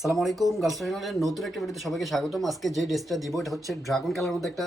সালামু আলাইকুম, গার্লস চ্যানেলের নতুন একটা ভিডিওতে সবাইকে স্বাগতম। আজকে যে ড্রেসটা দিব, এটা হচ্ছে ড্রাগন কালার মধ্যে একটা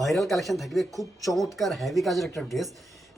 ভাইরাল কালেকশন থাকবে, খুব চমৎকার হেভি কাজের একটা ড্রেস।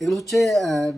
এগুলো হচ্ছে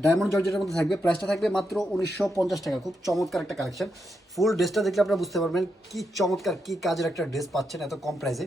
ডায়মন্ড জর্জেটের মধ্যে থাকবে প্রাইসটা থাকবে মাত্র উনিশশো পঞ্চাশ টাকা, খুব চমৎকার একটা কালেকশন। ফুল ড্রেসটা দেখলে আপনারা বুঝতে পারবেন কি চমৎকার, কি কাজের একটা ড্রেস পাচ্ছেন এত কম প্রাইসে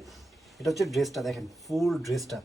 এটা হচ্ছে ড্রেসটা, দেখেন ফুল ড্রেসটা।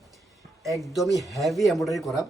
একদমই হেভি এমব্রয়ডারি করা,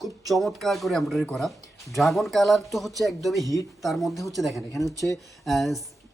খুব চমৎকার করে এমব্রয়ডারি করা। ড্রাগন কালার তো হচ্ছে একদমই হিট তার মধ্যে হচ্ছে দেখেন, এখানে হচ্ছে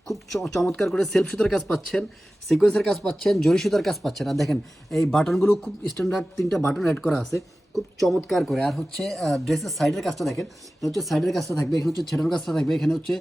খুব চমৎকার করে সেলফ সুতার কাজ পাচ্ছেন সিকোয়েন্সের কাজ পাচ্ছেন, জরি সুতার কাজ পাচ্ছেন। আর দেখেন, এই বাটনগুলো খুব স্ট্যান্ডার্ড তিনটা বাটন অ্যাড করা আছে, খুব চমৎকার করে। আর হচ্ছে ড্রেসের সাইডের কাজটা দেখেন, এটা হচ্ছে সাইডের কাজটা থাকবে, এখানে হচ্ছে ছেটানোর কাজটা থাকবে, এখানে হচ্ছে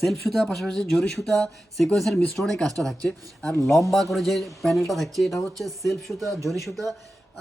সেলফ সুতা পাশাপাশি জরি সুতা সিকোয়েন্সের মিশ্রণে কাজটা থাকছে। আর লম্বা করে যে প্যানেলটা থাকছে, এটা হচ্ছে সেলফ সুতা জরি সুতা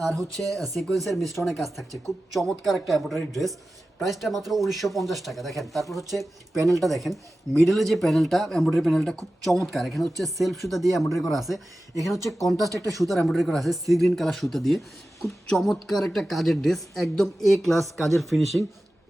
আর হচ্ছে সিকোয়েন্সের মিশ্রণে কাজ থাকছে। খুব চমৎকার একটা এম্ব্রয়ডারি ড্রেস প্রাইসটা মাত্র উনিশশো পঞ্চাশ টাকা। দেখেন, তারপর হচ্ছে প্যানেলটা দেখেন। মিডলে যে প্যানেলটা এম্ব্রয়ডারি প্যানেলটা খুব চমৎকার। এখানে হচ্ছে সেলফ সুতা দিয়ে এম্ব্রয়ডারি করা আছে। এখানে হচ্ছে কন্ট্রাস্ট একটা সুতার এম্ব্রয়ডারি করা আছে সি গ্রিন কালার সুতা দিয়ে। খুব চমৎকার একটা কাজের ড্রেস একদম এ ক্লাস কাজের ফিনিশিং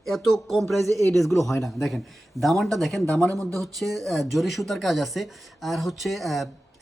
এত কম প্রাইসে এই ড্রেসগুলো হয় না। দেখেন, দামানটা দেখেন, দামানের মধ্যে হচ্ছে জরি সুতার কাজ আছে। আর হচ্ছে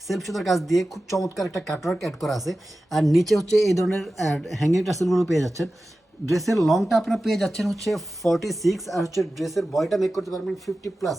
সেলফ সুতার কাজ দিয়ে খুব চমৎকার একটা কাটওয়ার্ক অ্যাড করা আছে। আর নিচে হচ্ছে এই ধরনের হ্যাঙ্গিং টাসেলগুলো পেয়ে যাচ্ছেন। ড্রেসের লংটা আপনারা পেয়ে যাচ্ছেন হচ্ছে ফর্টি সিক্স আর হচ্ছে ড্রেসের বয়টা মেক করতে পারবেন ফিফটি প্লাস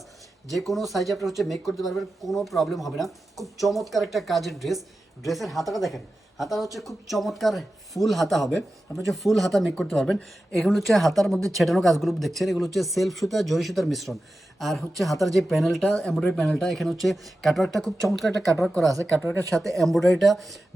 যে কোনো সাইজে আপনারা হচ্ছে মেক করতে পারবেন, কোনো প্রবলেম হবে না। খুব চমৎকার একটা কাজের ড্রেস ড্রেসের হাতাটা দেখেন। হাতা হচ্ছে খুব চমৎকার ফুল হাতা হবে। আপনি হচ্ছে ফুল হাতা মেক করতে পারবেন। এগুলো হচ্ছে হাতার মধ্যে ছেটানো কাজগুলো দেখছেন। এগুলো হচ্ছে সেলফ সুতা জরি সুতার মিশ্রণ। আর হচ্ছে হাতার যে প্যানেলটা এমব্রয়ডারি প্যানেলটা, এখানে হচ্ছে কাটওয়ার্কটা খুব চমৎকার একটা কাটওয়ার্ক করা আছে। কাটওয়ার্কের সাথে এমব্রয়ডারিটা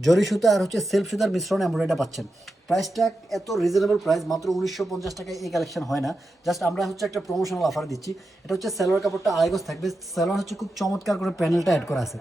জরি সুতা আর হচ্ছে সেলফ সুতার মিশ্রণ এমব্রয়ডারিটা পাচ্ছেন। প্রাইসটা এত রিজনেবল প্রাইস মাত্র উনিশশো পঞ্চাশ টাকায় এই কালেকশন হয় না। জাস্ট আমরা হচ্ছে একটা প্রমোশনাল অফার দিচ্ছি। এটা হচ্ছে সালোয়ার কাপড়টা আইগস থাকবে। সালোয়ার হচ্ছে খুব চমৎকার করে প্যানেলটা অ্যাড করা আছে।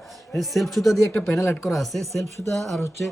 সেলফ সুতা দিয়ে একটা প্যানেল অ্যাড করা আছে। সেলফ সুতা আর হচ্ছে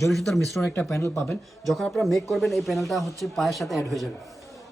জরি সুতার মিশ্রণ একটা প্যানেল পাবেন। যখন আপনারা মেক করবেন, এই প্যানেলটা হচ্ছে পায়ের সাথে অ্যাড হয়ে যাবে।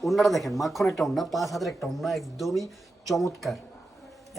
ওন্নাটা দেখেন, মাখন একটা ওন্না পাঁচ হাতের একটা ওন্না একদমই চমৎকার।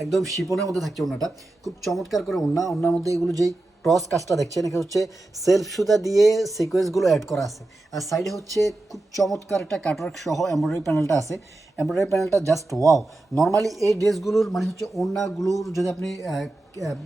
একদম শিপনের মধ্যে থাকছে ওন্নাটা খুব চমৎকার করে ওন্না ওন্নার মধ্যে এগুলো যেই ক্রস কাজটা দেখছেন, এখানে হচ্ছে সেলফ সুতা দিয়ে সিকোয়েন্সগুলো অ্যাড করা আছে। আর সাইডে হচ্ছে খুব চমৎকার একটা কাটওয়ার্ক সহ এমব্রয়ডারি প্যানেলটা আছে। এমব্রয়ডারি প্যানেলটা জাস্ট ওয়াও নর্মালি এই ড্রেসগুলোর মানে হচ্ছে ওন্নাগুলোর যদি আপনি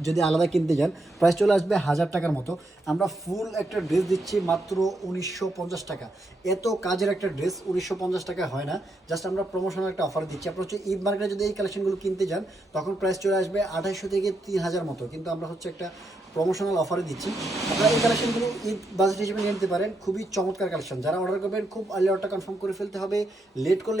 যদি আলাদা কিনতে যান প্রাইস চলে আসবে হাজার টাকার মতো। আমরা ফুল একটা ড্রেস দিচ্ছি মাত্র উনিশশো পঞ্চাশ টাকা। এত কাজের একটা ড্রেস উনিশশো পঞ্চাশ টাকা হয় না। জাস্ট আমরা প্রমোশনাল একটা অফার দিচ্ছি। আপনার হচ্ছে ঈদ মার্কেটে যদি এই কালেকশনগুলো কিনতে যান, তখন প্রাইস চলে আসবে আঠাইশশো থেকে তিন হাজার মতো। কিন্তু আমরা হচ্ছে একটা প্রমোশনাল অফারে দিচ্ছি। আপনারা এই কালেকশনগুলো ঈদ বাজেট হিসেবে নিয়ে নিতে পারেন। খুবই চমৎকার কালেকশন যারা অর্ডার করবেন, খুব আর্লি অর্ডার কনফার্ম করে ফেলতে হবে। লেট করলে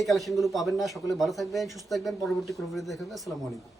এই কালেকশনগুলো পাবেন না। সকলে ভালো থাকবেন, সুস্থ থাকবেন। পরবর্তী কোনো ভিডিও দেখবেন আসসালামু আলাইকুম।